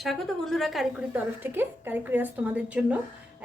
স্বাগত বন্ধুরা কারিকুরির তরফ থেকে। কারিকুরি আজ তোমাদের জন্য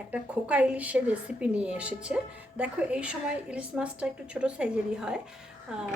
একটা খোকা ইলিশের রেসিপি নিয়ে এসেছে। দেখো, এই সময় ইলিশ মাছটা একটু ছোট সাইজেরই হয়।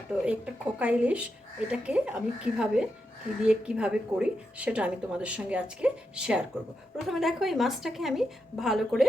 তো একটা খোকা ইলিশ, এটাকে আমি কীভাবে, কী দিয়ে কীভাবে করি সেটা আমি তোমাদের সঙ্গে আজকে শেয়ার করব। প্রথমে দেখো, এই মাছটাকে আমি ভালো করে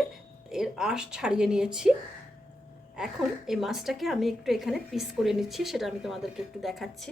এর আঁশ ছাড়িয়ে নিয়েছি। এখন এই মাছটাকে আমি একটু এখানে পিস করে নিচ্ছি, সেটা আমি তোমাদেরকে একটু দেখাচ্ছি।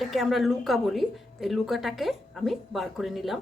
এটাকে আমরা লুকা বলি। এই লুকাটাকে আমি বার করে নিলাম।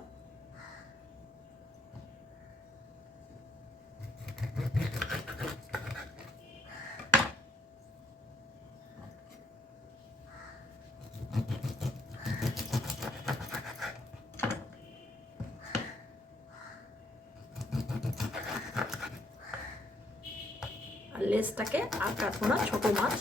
লেজটাকে আর কাটবো না, ছোটো মাছ।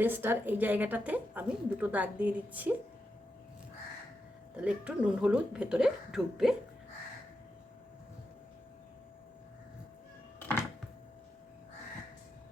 লেসটার এই জায়গাটাতে আমি দুটো দাগ দিয়ে দিচ্ছি। তাহলে একটু নুন হলুদ ভেতরে ঢুকবে।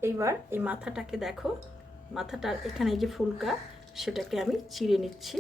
এইবার এই মাথাটাকে দেখো। মাথাটার এখানে যে ফুলকা, সেটাকে আমি চিড়ে নিচ্ছি।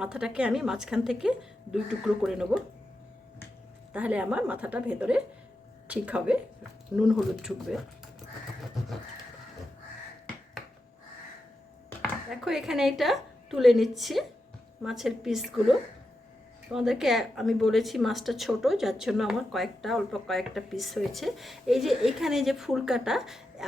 মাথাটাকে আমি মাঝখান থেকে দুই টুকরো করে নেব। তাহলে আমার মাথাটা ভেতরে ঠিক হবে। নুন হলুদ ঢুকবে। দেখো, এখানে এটা তুলে নিচ্ছি, মাছের পিসগুলো তোমাদেরকে আমি বলেছি মাছটা ছোট, যার জন্য আমার কয়েকটা, অল্প কয়েকটা পিস হয়েছে। এই যে এখানে যে ফুলকাটা,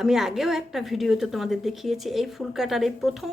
আমি আগেও একটা ভিডিওতে তোমাদের দেখিয়েছি, এই ফুলকাটার এই প্রথম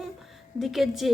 দিকের যে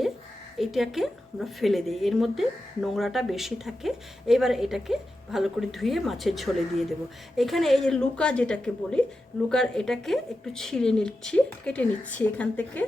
এটাকে আমরা ফেলে দিই, এর মধ্যে নোংরাটা বেশি থাকে। এবার এটাকে ভালো করে ধুয়ে মাছের ঝোলে দিয়ে দেব। এখানে এই যে লুকা যেটাকে বলি, লুকার এটাকে একটু ছিঁড়ে নিচ্ছি, কেটে নিচ্ছি এখান থেকে।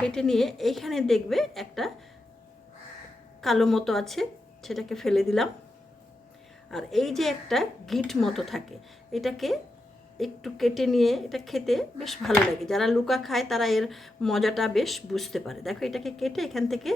কেটে নিয়ে এইখানে দেখবে একটা কালো মতো আছে, সেটাকে ফেলে দিলাম। আর এই যে একটা গিট মতো থাকে, এটাকে একটু কেটে নিয়ে এটা খেতে বেশ ভালো লাগে। যারা লুকা খায় তারা এর মজাটা বেশ বুঝতে পারে। দেখো এটাকে কেটে এখান থেকে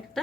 একটা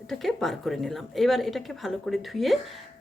এটাকে বার করে নিলাম। এবার এটাকে ভালো করে ধুয়ে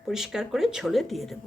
পরিষ্কার করে ঝোলে দিয়ে দেব।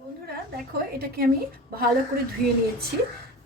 বন্ধুরা, দেখো, এটাকে আমি ভালো করে ধুয়ে নিয়েছি।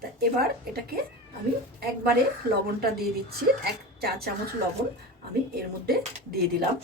তা এবার এটাকে আমি একবারে লবণটা দিয়ে দিচ্ছি, এক চা চামচ লবণ আমি এর মধ্যে দিয়ে দিলাম।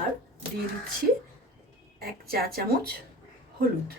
আর দিয়ে দিচ্ছি এক চা চামচ হলুদ।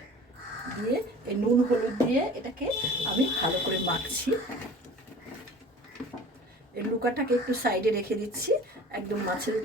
দিয়ে এই নুন হলুদ দিয়ে এটাকে আমি ভালো করে মাখছি। এই লুকাটাকে একটু সাইডে রেখে দিচ্ছি। একদম মাছের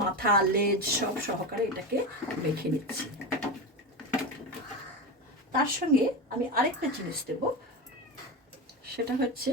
মাথা, লেজ সব সহকারে এটাকে মেখে নিচ্ছি। তার সঙ্গে আমি আরেকটা জিনিস দেব, সেটা হচ্ছে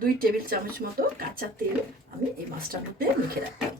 দুই টেবিল চামচ মতো কাঁচা তেল আমি এই মাছটার মধ্যে মেখে রাখলাম।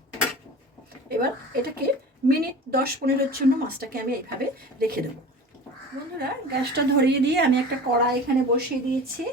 এবার এটাকে মিনিট দশ পনেরোর জন্য মাছটাকে আমি এইভাবে রেখে দেবো। বন্ধুরা, গ্যাসটা ধরিয়ে দিয়ে আমি একটা কড়া এখানে বসিয়ে দিয়েছি।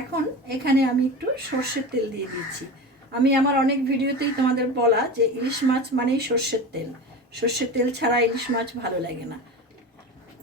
এখন এখানে আমি একটু সর্ষের তেল দিয়ে দিয়েছি। আমি আমার অনেক ভিডিওতেই তোমাদের বলা যে ইলিশ মাছ মানেই সর্ষের তেল। সর্ষের তেল ছাড়া ইলিশ মাছ ভালো লাগে না।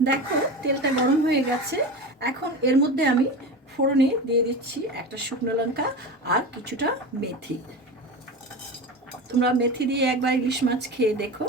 দেখো, তেলটা গরম হয়ে গেছে। এখন এর মধ্যে আমি ফোড়নে দিয়ে দিচ্ছি একটা শুকনো লঙ্কা আর কিছুটা মেথি। তোমরা মেথি দিয়ে একবার ইলিশ মাছ খেয়ে দেখো।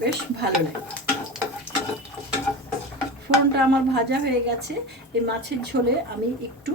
বেশ ভালো লাগে। ফোড়নটা আমার ভাজা হয়ে গেছে। এই মাছের ঝোলে আমি একটু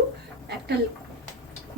একটা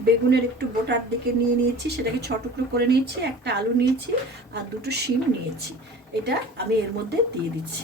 বেগুনের একটু বোটার দিকে নিয়ে নিয়েছি, সেটাকে ছ টুকরো করে নিয়েছি, একটা আলু নিয়েছি আর দুটো শিম নিয়েছি। এটা আমি এর মধ্যে দিয়ে দিচ্ছি।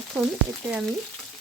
এখন এতে আমি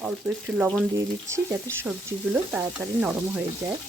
অল্প একটু লবণ দিয়ে দিচ্ছি যাতে সবজিগুলো তাড়াতাড়ি নরম হয়ে যায়।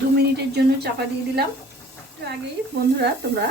দু মিনিটের জন্য চাপা দিয়ে দিলাম। একটু আগেই, বন্ধুরা, তোমরা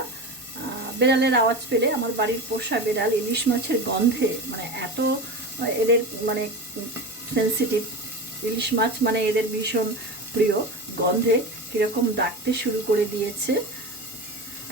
বেড়ালের আওয়াজ পেলে আমার বাড়ির পোষা বেড়াল ইলিশ মাছের গন্ধে মানে এত এদের মানে সেন্সিটিভ ইলিশ মাছ মানে এদের ভীষণ প্রিয় গন্ধে কীরকম ডাকতে শুরু করে দিয়েছে।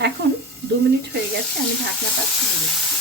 এখন দু মিনিট হয়ে গেছে, আমি ঢাকনাটা খুলে দিচ্ছি।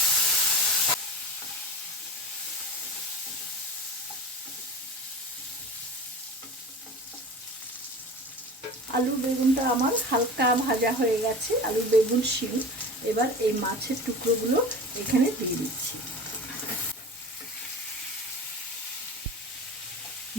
আলু বেগুনটা আমার হালকা ভাজা হয়ে গেছে আলু বেগুন শিম এবার এই মাছের টুকরোগুলো এখানে দিয়ে দিচ্ছি।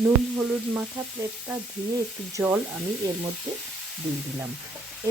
নুন, হলুদ মাথা প্লেটটা ধুয়ে একটু জল আমি এর মধ্যে দিয়ে দিলাম।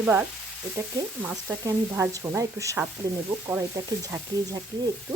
এবার এটাকে, মাছটাকে আমি ভাজবো না, একটু সাঁতলে নেব, কড়াইটাকে ঝাঁকিয়ে ঝাঁকিয়ে একটু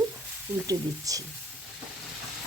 উল্টে দিচ্ছি।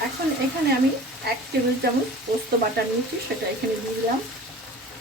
এখন এখানে আমি এক টেবিল চামচ পোস্ত বাটা নিয়েছি, সেটা এখানে দিয়ে দিলাম।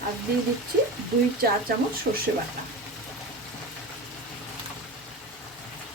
আর দিয়ে দিচ্ছি দুই চা চামচ সর্ষে বাটা।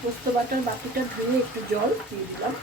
পোস্ত বাটার বাটিটা ধুয়ে একটু জল দিয়ে দিলাম।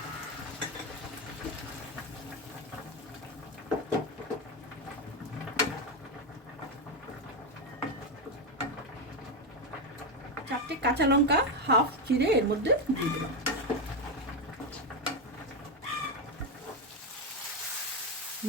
চারটে কাঁচা লঙ্কা হাফ চিড়ে এর মধ্যে দিয়ে দিলাম।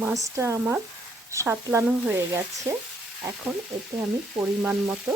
মাছটা আমার সাতলানো হয়ে গেছে। এখন এতে আমি পরিমাণ মতো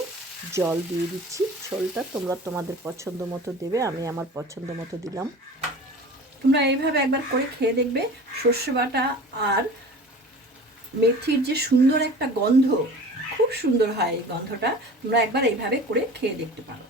জল দিয়ে দিচ্ছি। ঝোলটা তোমরা তোমাদের পছন্দ মতো দেবে, আমি আমার পছন্দ মতো দিলাম। তোমরা এইভাবে একবার করে খেয়ে দেখবে, সর্ষে বাটা আর মেথির যে সুন্দর একটা গন্ধ, খুব সুন্দর হয় এই গন্ধটা। তোমরা একবার এইভাবে করে খেয়ে দেখতে পারো।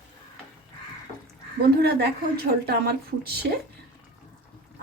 বন্ধুরা, দেখো ঝোলটা আমার ফুটছে।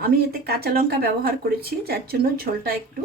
আমি এতে কাঁচা লঙ্কা ব্যবহার করেছি, যার জন্য ঝোলটা একটু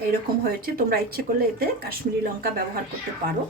এইরকম হয়েছে। তোমরা ইচ্ছে করলে এতে কাশ্মীরি লঙ্কা ব্যবহার করতে পারো।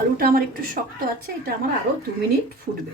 আলুটা আমার একটু শক্ত আছে, এটা আমার আরও দু মিনিট ফুটবে।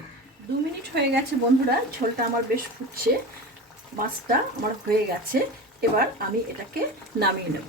দু মিনিট হয়ে গেছে বন্ধুরা, ঝোলটা আমার বেশ ফুটছে। মাছটা আমার হয়ে গেছে। এবার আমি এটাকে নামিয়ে নেব।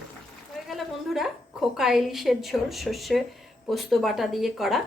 হয়ে গেল বন্ধুরা, খোকা ইলিশের ঝোল, সর্ষে পোস্ত বাটা দিয়ে করা।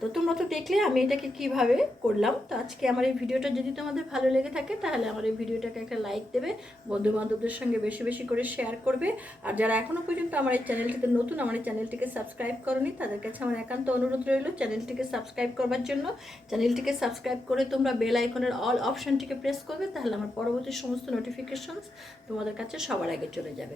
তো তোমরা তো দেখলে আমি এটাকে কীভাবে করলাম। তো আজকে আমার এই ভিডিওটা যদি তোমাদের ভালো লেগে থাকে, তাহলে আমার এই ভিডিওটাকে একটা লাইক দেবে বন্ধু বান্ধবদের সঙ্গে বেশি বেশি করে শেয়ার করবে। আর যারা এখনও পর্যন্ত আমার এই চ্যানেলটিতে নতুন, আমার এই চ্যানেলটিকে সাবস্ক্রাইব করনি, তাদের কাছে আমার একান্ত অনুরোধ রইল চ্যানেলটিকে সাবস্ক্রাইব করবার জন্য। চ্যানেলটিকে সাবস্ক্রাইব করে তোমরা বেল আইকনের অল অপশানটিকে প্রেস করবে, তাহলে আমার পরবর্তী সমস্ত নোটিফিকেশনস তোমাদের কাছে সবার আগে চলে যাবে।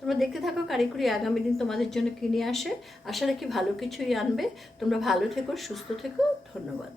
তোমরা দেখতে থাকো, কারিকুরি আগামী দিন তোমাদের জন্য কিনে আসে। আশা রাখি ভালো কিছুই আনবে। তোমরা ভালো থেকো সুস্থ থেকো ধন্যবাদ।